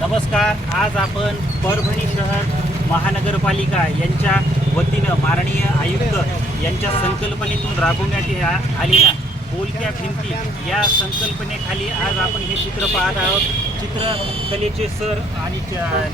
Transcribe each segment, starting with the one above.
नमस्कार आज आपण परभणी शहर महानगरपालिका यांच्या वतीनं माननीय आयुक्त यांच्या संकल्पनेतून राबवण्यात आलेल्या बोलक्या भिंती या संकल्पनेखाली आज आपण हे चित्र पाहत आहोत. चित्रकलेचे सर आणि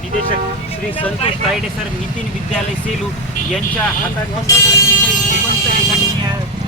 निदेशक श्री संतोष तायडे सर नितीन विद्यालय सेलू यांच्या हातातून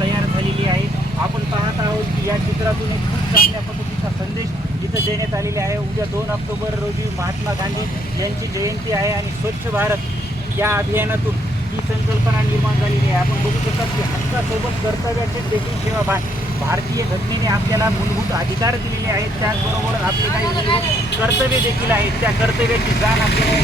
तयार झालेली आहे. आपण पाहत आहोत की या चित्रातून एक खूप चांगल्या पद्धतीचा संदेश तिथं देण्यात आलेली आहे. उद्या दोन ऑक्टोबर रोजी महात्मा गांधी यांची जयंती आहे आणि स्वच्छ भारत या अभियानातून ही संकल्पना निर्माण झालेली आहे. आपण बघू शकतात की हक्कासोबत कर्तव्याचे देखील सेवा भा भारतीय घटनेने आपल्याला मूलभूत अधिकार दिलेले आहेत. त्याचबरोबर आपले काही मूलभूत कर्तव्य देखील आहेत. त्या कर्तव्याची जाण आपल्याला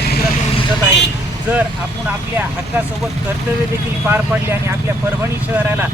चित्रातून दिसत आहे जर आपण आपल्या हक्कासोबत कर्तव्य देखील पार पाडले आणि आपल्या परभणी शहराला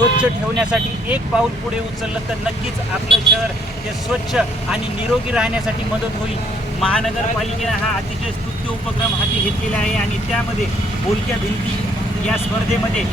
स्वच्छ ठेवण्यासाठी एक पाऊल पुढे उचललं तर नक्कीच आपलं शहर हे स्वच्छ आणि निरोगी राहण्यासाठी मदत होईल. महानगरपालिकेनं हा अतिशय स्तुत्य उपक्रम हाती घेतलेला आहे आणि त्यामध्ये बोलक्या भिंती या स्पर्धेमध्ये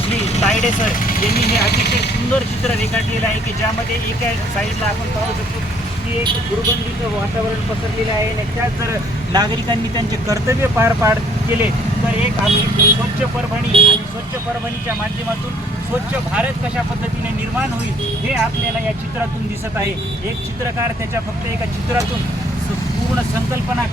श्री तायडे सर यांनी हे अतिशय सुंदर चित्र रेखाटलेलं आहे की ज्यामध्ये एका साईडला आपण पाहू शकतो की एक दुर्गंधीचं वातावरण पसरलेलं आहे आणि त्यात जर नागरिकांनी त्यांचे कर्तव्य पार पाड केले तर एक आम्ही स्वच्छ परभणी आणि स्वच्छ परभणीच्या माध्यमातून स्वच्छ भारत कशा पद्धतीने निर्माण होईल हे आपल्याला या चित्रातून दिसत आहे. एक चित्रकार त्याच्या फक्त एका चित्रातून पूर्ण संकल्पना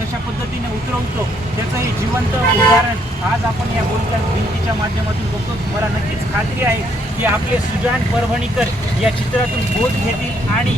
कशा पद्धतीने उतरवतो त्याचं हे जिवंत उदाहरण आज आपण या बोलक्या भिंतीच्या माध्यमातून बघतो. मला नक्कीच खात्री आहे की आपले सुजान परभणीकर या चित्रातून बोध घेतील आणि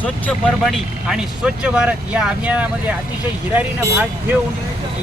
स्वच्छ परभणी आणि स्वच्छ भारत या अभियानामध्ये अतिशय हिरारीनं भाग घेऊन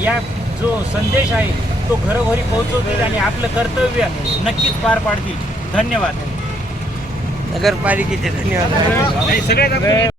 या जो संदेश आहे तो घरोघरी पोहोचवतील आणि आपलं कर्तव्य नक्कीच पार पाडतील. धन्यवाद. नगरपालिकेचे धन्यवाद. सगळ्यात